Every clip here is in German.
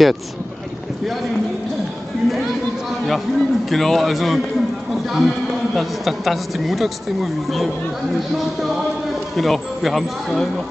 Jetzt. Ja, genau, also hm, das ist, das, das ist die Montagsdemo, wie wir, wie, wie, wie, genau, wir haben es gerade noch.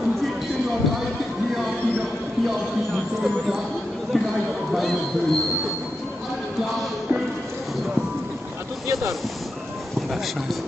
Ach, scheiße.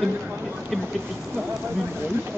Im, im, im Geräusch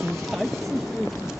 aus Leipzig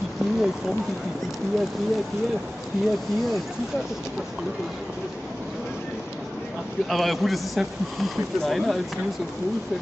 die Dinge kommen, die, die, die, der, der, der, der, der, Zufall, aber gut, es ist ja viel, viel, viel kleiner als Hüls und Kohlenfeld.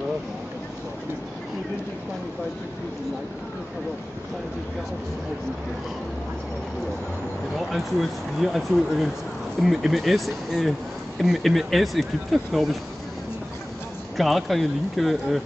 Ja. Genau, also es hier, also äh, im MS, äh, im MS gibt es glaube ich gar keine linke äh,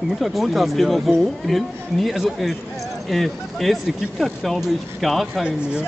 Montagsdemo. Wo? Im, nee, also äh, äh, es gibt da glaube ich gar keine mehr.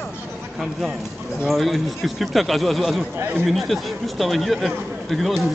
Kann sein. Ja, es, es gibt da, also, also, also nicht, dass ich wüsste, aber hier, äh, genau, also,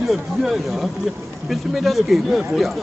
wir, wir, wir, wir, Willst du mir das geben? Ja.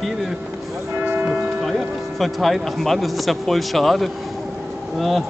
die Flyer verteilen. Ach Mann, das ist ja voll schade. Ja,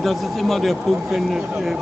das ist immer der Punkt, wenn. Äh,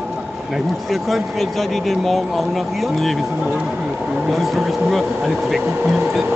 Na gut. ihr könnt, seid ihr denn morgen auch noch hier? Nee, wir sind morgen nicht mehr. Wir sind wirklich nur, also weg,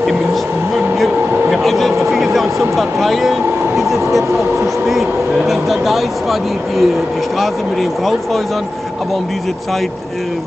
äh, nicht nur, wir, wir Es haben ist, wie gesagt, zum Verteilen ist es jetzt auch zu spät. Da, da, da ist zwar die, die, die Straße mit den Kaufhäusern, aber um diese Zeit äh,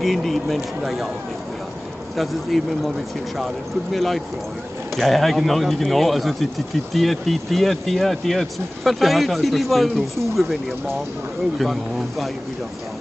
gehen die Menschen da ja auch nicht mehr. Das ist eben immer ein bisschen schade. Tut mir leid für euch. Ja, ja, genau, genau. Also die, die, die, der, die, der, der, der Zug, Verteilt sie lieber im. Zuge, wenn ihr morgen oder irgendwann Genau. wieder fahrt.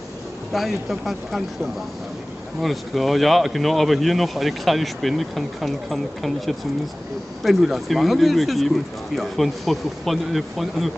Da, ist, da kann schon was. Alles klar, ja, genau, aber hier noch eine kleine Spende kann, kann, kann, kann ich ja zumindest Wenn du das im machen willst, ist übergeben. gut. Ja. Von, von, von, von, also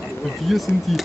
wir sind die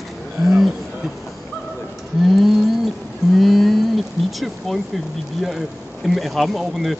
hm, Nietzsche-Freunde, die wir äh, haben auch eine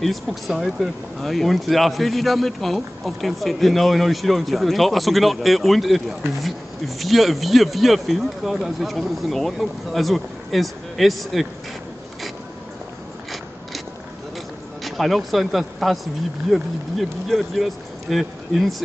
Facebook-Seite Ah, ja. und ja, Steht die da mit drauf auf dem Zettel? Genau, genau, steht auch im Ja, Zettel den drauf. Achso, genau. ich Äh, und äh, wir, wir, wir filmen gerade, also ich hoffe, das ist in Ordnung. Also es, es äh, kann auch sein, dass das, wie wir, wie wir, wir, wir das äh, ins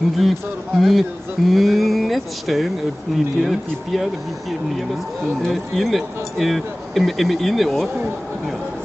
äh, n- n- n- Netz stellen, äh, wie wir, wie wir, wie wir, wir das äh, in, äh, Ordnung.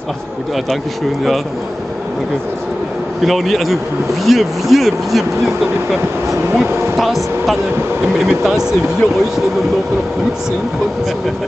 Ach gut, ah, danke schön, ja. Danke. Genau, nee, also wir, wir, wir, wir sind auf jeden Fall froh, dass, dass, wir euch noch, noch gut sehen konnten.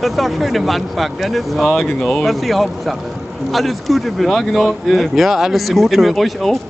Das ist doch schön im Anfang. Dann ist Ja, genau. Das ist die Hauptsache. Alles Gute bitte. Ja, genau. Ja, alles im- Gute. im- euch auch.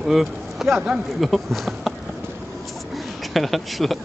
Ja, danke. kein Handschlag.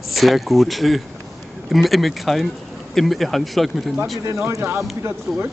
Sehr gut. Äh, im, im, kein im Handschlag mit den Wart ihr denn heute Abend wieder zurück?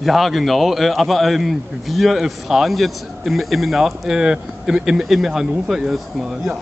Ja, genau. Äh, aber ähm, wir äh, fahren jetzt im, im, nach, äh, im, im, im Hannover erstmal. Ja.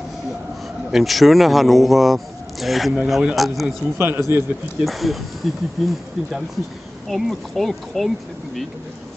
In schöne Hannover. Ja, genau, also insofern, also jetzt wirklich jetzt äh, die, die, den, den ganzen kom, kom, kompletten Weg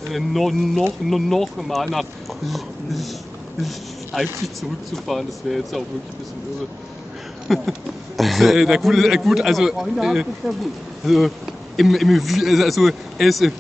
äh, noch, noch, noch, noch mal nach Leipzig zurückzufahren, das wäre jetzt auch wirklich ein bisschen irre. äh, na gut, äh, gut, also, äh, ist also, im, im, also es äh,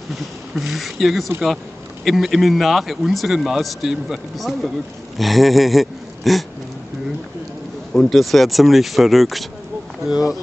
wäre sogar im, im nach unseren Maßstäben ein bisschen verrückt. Und das wäre ziemlich verrückt. Ja.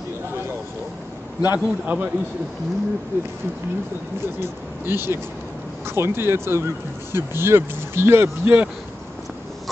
Na gut, aber ich äh, äh, also ich äh, konnte jetzt, also wir, wir, wir, wir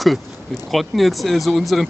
wir konnten jetzt äh, unseren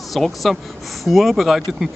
sorgsam vorbereiteten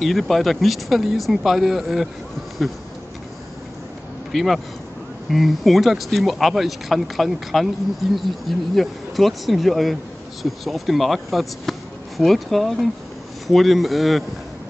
Redebeitrag nicht verlesen bei der äh, Bremer Montagsdemo, aber ich kann, kann, kann ihn, ihn, ihn, ihn trotzdem hier äh, so, auf dem Marktplatz vortragen. Vor dem, äh,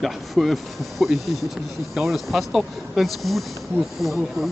ja, vor, vor, ich, ich, ich, ich glaube, das passt auch ganz gut vor, vor,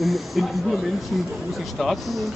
in, in Übermenschen großen Statue.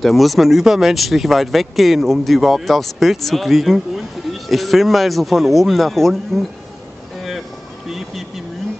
Da muss man übermenschlich weit weggehen, um die überhaupt aufs Bild zu Ja, kriegen. äh, und ich, Ich äh, filme mal so von oben nach unten. äh, be- be- bemühen,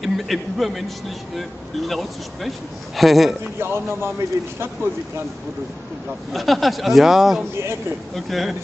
im, im übermenschlich äh, laut zu sprechen. Dann sind die auch nochmal mit den Stadtmusikanten fotografiert. Also, ja, Um die Ecke. Okay.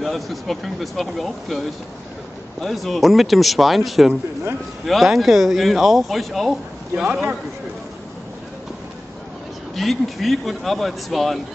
Ja, das, das, machen, das machen wir auch gleich. Also, und mit dem Schweinchen. ja, danke, Ihnen auch. Euch auch? Ja, danke schön. Gegen Krieg und Arbeitswahn.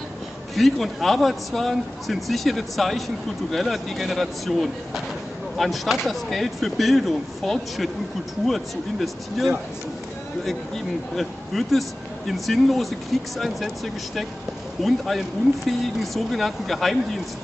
Krieg und Arbeitswahn sind sichere Zeichen kultureller Degeneration. Anstatt das Geld für Bildung, Fortschritt und Kultur zu investieren, äh, wird es in sinnlose Kriegseinsätze gesteckt und einen unfähigen sogenannten Geheimdienst.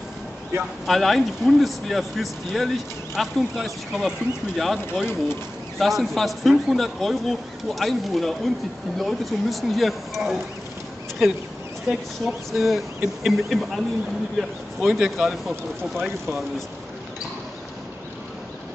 Ja. Allein die Bundeswehr frisst jährlich 38,5 Milliarden Euro. Das sind fast 500 Euro pro Einwohner. Und die, die Leute so müssen hier äh, sechs Shops äh, im, im, im Annehmen, wie der Freund, der gerade vor, vorbeigefahren ist.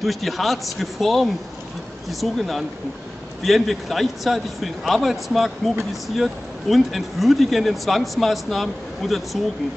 Durch die Harz-Reform, die, die sogenannten, werden wir gleichzeitig für den Arbeitsmarkt mobilisiert und entwürdigenden Zwangsmaßnahmen unterzogen.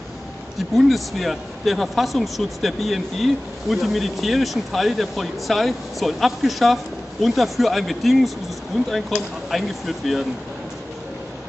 Die Bundeswehr, der Verfassungsschutz der BND und die militärischen Teile der Polizei sollen abgeschafft und dafür ein bedingungsloses Grundeinkommen eingeführt werden.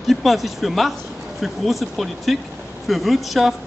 Gibt man sich für Macht, für große Politik, für Wirtschaft,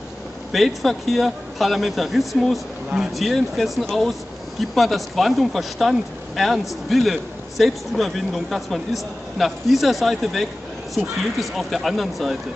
Weltverkehr, Parlamentarismus, Militärinteressen aus, gibt man das Quantum Verstand, Ernst, Wille, Selbstüberwindung, das man ist, nach dieser Seite weg, so fehlt es auf der anderen Seite.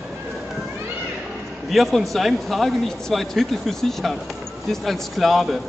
Wer von seinem Tage nicht zwei Drittel für sich hat, ist ein Sklave.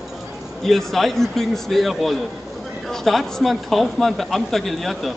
Er sei übrigens, wer er wolle. Staatsmann, Kaufmann, Beamter, Gelehrter.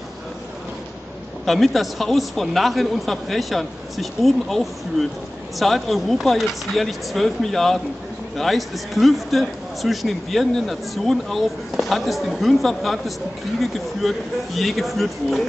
Damit das Haus von Narren und Verbrechern sich oben auffühlt, zahlt Europa jetzt jährlich 12 Milliarden. Reißt es Klüfte zwischen den werdenden Nationen auf, hat es den hirnverbranntesten Kriege geführt, die je geführt wurden.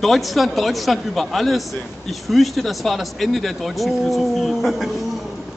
Deutschland, Deutschland über alles. Ich fürchte, das war das Ende der deutschen Philosophie.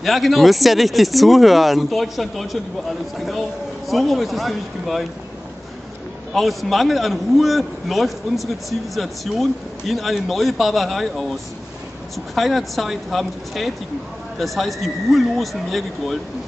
Ja, genau. Du musst ja richtig zuhören. Deutschland, Deutschland über alles. Genau. So rum ist es nämlich gemeint. Aus Mangel an Ruhe läuft unsere Zivilisation in eine neue Barbarei aus. Zu keiner Zeit haben die Tätigen, das heißt die Ruhelosen, mehr gegolten.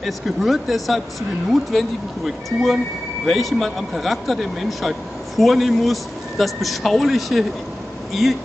Es gehört deshalb zu den notwendigen Korrekturen, welche man am Charakter der Menschheit vornehmen muss, das beschauliche E-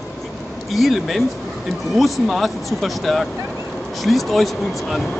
Element in großem Maße zu verstärken. Schließt euch uns an.